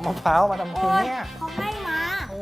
เอามะพร้าวมาทำโอ้ไมยเนี่ย เขาให้มา โอ้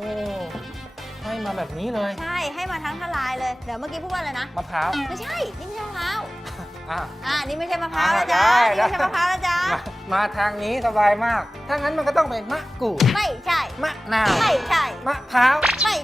ให้มาแบบนี้เลย ใช่ ให้มาทั้งทลายเลย เดี๋ยวเมื่อกี้พูดว่าอะไรนะ มะพร้าวไม่ใช่ นี่ไม่ใช่มะพร้าว อะ อ่า นี่ไม่ใช่มะพร้าวอ่านะจ๊ะได้ นี่ไม่ใช่ได้มะพร้าวนะจ๊ะ มามาทางนี้สบายมาก ถ้างั้นมันก็ต้องเป็นมะกรูด ไม่ใช่ มะนาว ไม่ใช่ มะพร้าว ไม่ใช่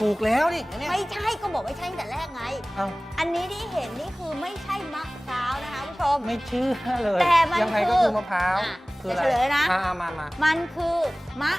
ถูกแล้วดิอันเนี่ยไม่ใช่ก็บอกไม่ใช่ตั้งแต่แรกไง เอ้าอันนี้ที่เห็นนี่คือไม่ใช่มะพร้าวนะคะผู้ชม ไม่เชื่อเลยแต่มันยังไงก็คือคือมะพร้าวอะคืออะไรจะเฉลยนะ อ่ามามามันคือมะ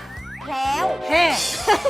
แพร้ว แห่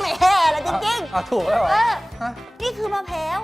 ไม่แห่แล้วจริงเอาถูกแล้วเหรๆเอออ ฮะนี่คือมะแพร้ว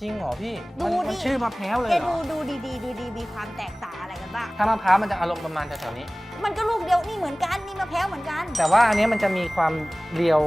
จริงเหรอพี่ดูมันมันดิชื่อมะพร้าวเลยแกเหรดูอดูดีๆ ดูดีมีความแตกต่างอะไรกันบ้าง ถ้ามะพร้าวมันจะอารมณ์ประมาณแถวๆนี้ มันก็ลูกเดียวนี่เหมือนกันนี่มะแพร้วเหมือนกัน แต่ว่าอันเนี้ยมันจะมีความเรียว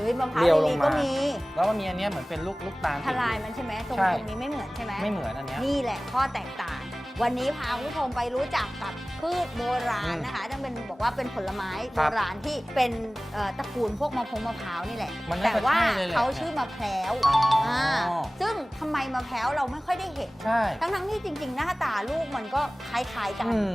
เฮ้ยมะพร้าวเรียวลดีงๆมา ก็มีแล้วมันมีอันเนี้ยเหมือนเป็นลูกลูกตาลทลายมันใช่ไหมตรงใช่ ตรงนี้ไม่เหมือนใช่ไหมไม่เหมือนอันเนี้ย นี่แหละข้อแตกต่าง วันนี้พาคุณผู้ชมไปรู้จักกับพืชโบราณอืมนะคะต้องเป็นบอกว่าเป็นผลไม้คโบรับราณที่เป็นเอ่อตระกูลพวกมะพร้าวมะพร้าวนี่แหละ มันน่าแต่จะว่าใช่เลยแหละ เขาชื่อมะแพร้วอ๋อออ่าซึ่งทำไมมะแพร้วเราไม่ค่อยได้เห็น ใช่ทั้งๆที่จริง ๆ หน้าตาลูกมันก็คล้ายๆกัน อืม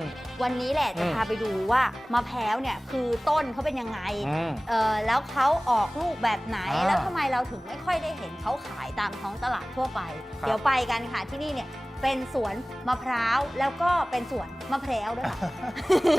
วันนี้แหละจะอืม พาไปดูว่ามะแพร้วเนี่ยคือต้นเขาเป็นยังไง อืม เออแล้วเขาออกลูกแบบไหน อ่าแล้วทำไมเราถึงไม่ค่อยได้เห็นเขาขายตามท้องตลาดทั่วไป ครับ เดี๋ยวไปกันค่ะที่นี่เนี่ย เป็นสวนมะพร้าวแล้วก็เป็นสวนมะแพร้าวด้วยค่ะ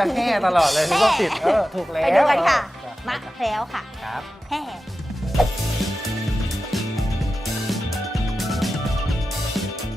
จะแห่ตลอดเลยนึกว่าผิดเออถูกแล้วไปดูกันค่ะเออมะแพร้าวค่ะครับ แห่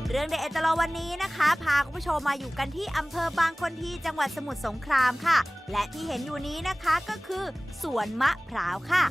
เรื่องเด็ดเอตโลวันนี้นะคะ พาคุณผู้ชมมาอยู่กันที่อำเภอบางคนที่จังหวัดสมุทรสงครามค่ะ และที่เห็นอยู่นี้นะคะก็คือสวนมะพร้าวค่ะ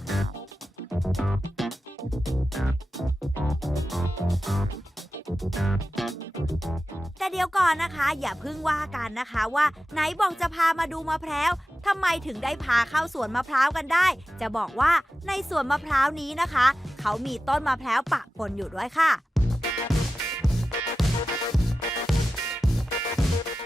แต่เดี๋ยวก่อนนะคะ อย่าเพิ่งว่ากันนะคะว่า ไหนบอกจะพามาดูมะพร้าวทำไมถึงได้พาเข้าสวนมะพร้าวกันได้ จะบอกว่าในสวนมะพร้าวนี้นะคะ เขามีต้นมะพร้าวปะปนอยู่ด้วยค่ะ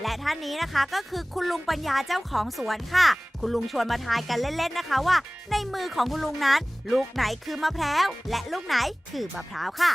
และท่านนี้นะคะก็คือคุณลุงปัญญาเจ้าของสวนค่ะ คุณลุงชวนมาทายกันเล่นๆนะคะว่า ในมือของคุณลุงนั้น ลูกไหนคือมะพร้าวและลูกไหนคือมะพร้าวค่ะ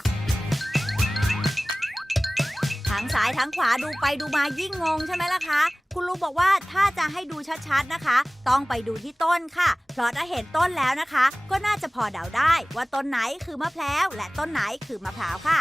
ทั้งซ้ายทั้งขวาดูไปดูมายิ่งงงใช่ไหมล่ะคะ คุณลุงบอกว่าถ้าจะให้ดูชัดๆนะคะ ต้องไปดูที่ต้นค่ะ เพราะถ้าเห็นต้นแล้วนะคะ ก็น่าจะพอเดาได้ว่าต้นไหนคือมะพร้าวและต้นไหนคือมะพร้าวค่ะ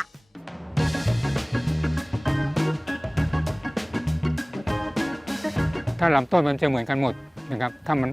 ถ้าลำต้นมันจะเหมือนกันหมดนะครับถ้ามัน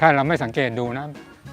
ถ้าเราไม่สังเกตดูนะ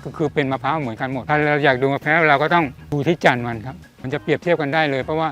ก็คือเป็นมะพร้าวเหมือนกันหมด ถ้าเราอยากดูมะพร้าวเราก็ต้องดูที่จันทร์มันครับ มันจะเปรียบเทียบกันได้เลยเพราะว่า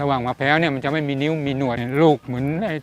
ระหว่างมะพร้าวเนี่ยมันจะไม่มีนิ้วมีหนวดลูกเหมือนไอ้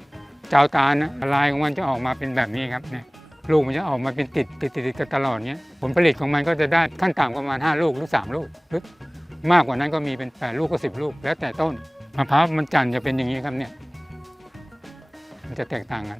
เจ้าตาลนะลายของมันจะออกมาเป็นแบบนี้ครับเนี่ยลูกมันจะออกมาเป็นติดติดติดกันตลอดเนี้ยผลผลิตของมันก็จะได้ขั้นต่ำประมาณ 5 ลูกหรือ 3 ลูกหรือมากกว่านั้นก็มีเป็น 8 ลูกก็ 10 ลูก แล้วแต่ต้นมะพร้าวมันจันจะเป็นอย่างนี้ครับเนี่ยมันจะแตกต่างกัน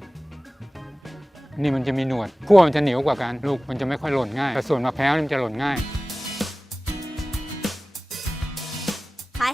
นี่มันจะมีหนวดขั้วมันจะเหนียวกว่ากันลูกมันจะไม่ค่อยหล่นง่ายแต่ส่วนมะพร้าวนี่มันจะหล่นง่าย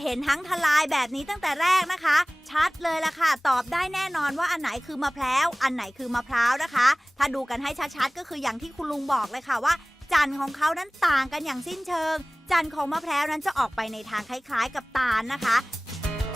เห็นทั้งทลายแบบนี้ตั้งแต่แรกนะคะ ชัดเลยล่ะค่ะ ตอบได้แน่นอนว่าอันไหนคือมะพร้าวอันไหนคือมะพร้าวนะคะ ถ้าดูกันให้ชัดๆ ก็คืออย่างที่คุณลุงบอกเลยค่ะว่า จันของเขานั้นต่างกันอย่างสิ้นเชิง จันของมะพร้าวนั้นจะออกไปในทางคล้ายๆ กับตาลนะคะ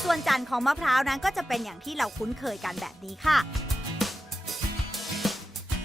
ส่วนจันของมะพร้าวนั้นก็จะเป็นอย่างที่เราคุ้นเคยกันแบบนี้ค่ะ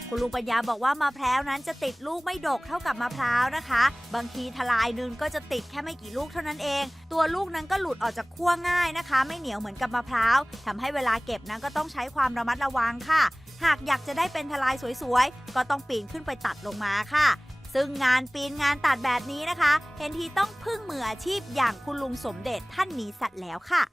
คุณลุงปัญญาบอกว่ามะพร้าวนั้นจะติดลูกไม่ดกเท่ากับมะพร้าวนะคะ บางทีทลายนึงก็จะติดแค่ไม่กี่ลูกเท่านั้นเอง ตัวลูกนั้นก็หลุดออกจากขั้วง่ายนะคะ ไม่เหนียวเหมือนกับมะพร้าวทำให้เวลาเก็บนั้นก็ต้องใช้ความระมัดระวังค่ะ หากอยากจะได้เป็นทลายสวยๆ ก็ต้องปีนขึ้นไปตัดลงมาค่ะซึ่งงานปีนงานตัดแบบนี้นะคะ เห็นทีต้องพึ่งมืออาชีพอย่างคุณลุงสมเด็จท่านนี้สัตว์แล้วค่ะ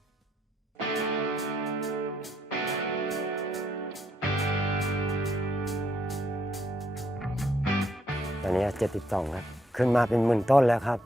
ตอนนี้ 72 ครับ ขึ้นมาเป็นหมื่นต้นแล้วครับ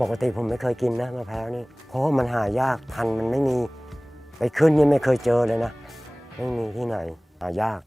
ปกติผมไม่เคยกินนะมะพร้าวนี่ เพราะมันหายากพันธุ์มันไม่มี ไปขึ้นนี่ไม่เคยเจอเลยนะ ไม่มีที่ไหนหายาก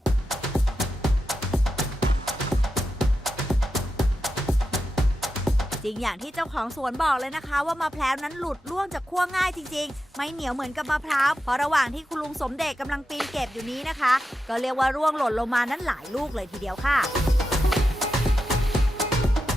จริงอย่างที่เจ้าของสวนบอกเลยนะคะ ว่ามะพร้าวนั้นหลุดล่วงจากขั้วง่ายจริง ๆ ไม่เหนียวเหมือนกับมะพร้าวเพราะระหว่างที่คุณลุงสมเด็จกำลังปีนเก็บอยู่นี้นะคะ ก็เรียกว่าร่วงหล่นลงมานั้นหลายลูกเลยทีเดียวค่ะ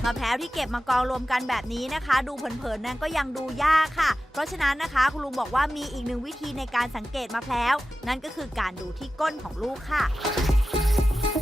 มะพร้าวที่เก็บมากองรวมกันแบบนี้นะคะ ดูเผินๆนั้นก็ยังดูยากค่ะ เพราะฉะนั้นนะคะ คุณลุงบอกว่ามีอีกหนึ่งวิธีในการสังเกตมะพร้าวนั่นก็คือการดูที่ก้นของลูกค่ะ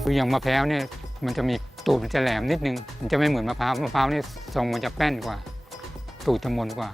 คืออย่างมะพร้าวเนี่ยมันจะมีตูดมันจะแหลมนิดนึง มันจะไม่เหมือนมะพร้าวมะพร้าวนี่ทรงมันจะแป้นกว่า ตูดจะมนกว่า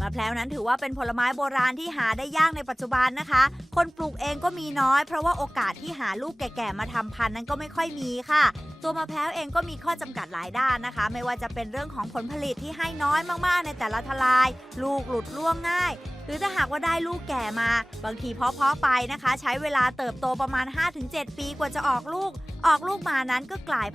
มะพร้าวนั้นถือว่าเป็นผลไม้โบราณที่หาได้ยากในปัจจุบันนะคะ คนปลูกเองก็มีน้อย เพราะว่าโอกาสที่หาลูกแก่ๆมาทำพันธุ์นั้นก็ไม่ค่อยมีค่ะ ตัวมะพร้าวเองก็มีข้อจำกัดหลายด้านนะคะ ไม่ว่าจะเป็นเรื่องของผลผลิตที่ให้น้อยมากๆ ในแต่ละทลาย ลูกหลุดร่วงง่าย หรือถ้าหากว่าได้ลูกแก่มา บางทีเพาะๆไปนะคะ ใช้เวลาเติบโตประมาณ 5-7 ปีกว่าจะออกลูก ออกลูกมานั้นก็กลาย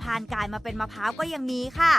พันธุ์กลายมาเป็นมะพร้าวก็ยังมีค่ะ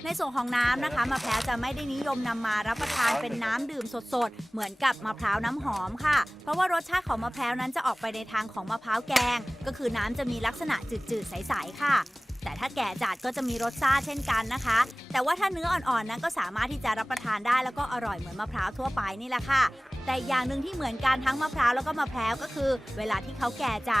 ในส่วนของน้ำนะคะมะพร้าวจะไม่ได้นิยมนำมารับประทานเป็นน้ำดื่มสดๆ เหมือนกับมะพร้าวน้ำหอมค่ะ เพราะว่ารสชาติของมะพร้าวนั้นจะออกไปในทางของมะพร้าวแกง ก็คือน้ำจะมีลักษณะจืดๆ ใสๆ ค่ะ แต่ถ้าแก่จัดก็จะมีรสชาติเช่นกันนะคะ แต่ว่าถ้าเนื้ออ่อนๆนั้นก็สามารถที่จะรับประทานได้แล้วก็อร่อยเหมือนมะพร้าวทั่วไปนี่แหละค่ะ แต่อีกอย่างหนึ่งที่เหมือนกันทั้งมะพร้าวแล้วก็มะพร้าวก็คือ เวลาที่เขาแก่จั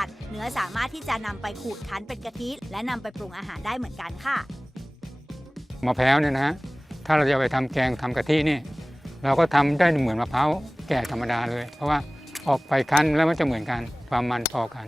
ด เนื้อสามารถที่จะนำไปขูดคั้นเป็นกะทิและนำไปปรุงอาหารได้เหมือนกันค่ะ มะพร้าวเนี่ยนะฮะถ้าเราจะไปทำแกงทำกะทินี่ เราก็ทำได้เหมือนมะพร้าวแก่ธรรมดาเลย เพราะว่าออกไปคั้นแล้วมันจะเหมือนกันความมันพอกัน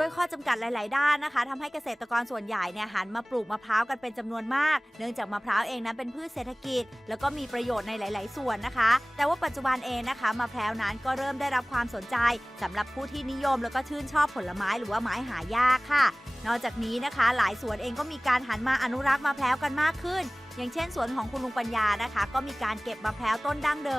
ด้วยข้อจำกัดหลาย ๆ ด้านนะคะทำให้เกษตรกรส่วนใหญ่เนี่ยหันมาปลูกมะพร้าวกันเป็นจำนวนมาก เนื่องจากมะพร้าวเองนั้นเป็นพืชเศรษฐกิจ แล้วก็มีประโยชน์ในหลาย ๆ ส่วนนะคะ แต่ว่าปัจจุบันเองนะคะมะพร้าวนั้นก็เริ่มได้รับความสนใจสำหรับผู้ที่นิยมแล้วก็ชื่นชอบผลไม้หรือว่าไม้หายากค่ะ นอกจากนี้นะคะ หลายสวนเองก็มีการหันมาอนุรักษ์มะพร้าวกันมากขึ้น อย่างเช่นสวนของคุณลุงปัญญานะคะ ก็มีการเก็บมะพร้าวต้นดั้งเดิ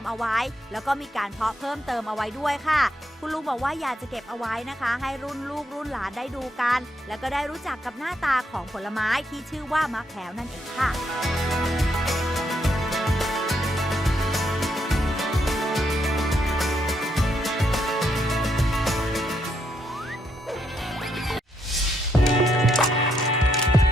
มเอาไว้ แล้วก็มีการเพาะเพิ่มเติมเอาไว้ด้วยค่ะ คุณลุงบอกว่าอยากจะเก็บเอาไว้นะคะ ให้รุ่นลูกรุ่นหลานได้ดูกัน แล้วก็ได้รู้จักกับหน้าตาของผลไม้ที่ชื่อว่ามะพร้าวนั่นเองค่ะ